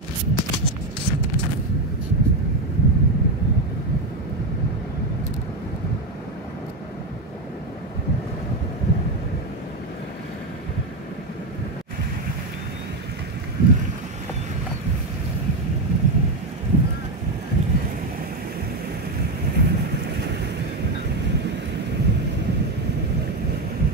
you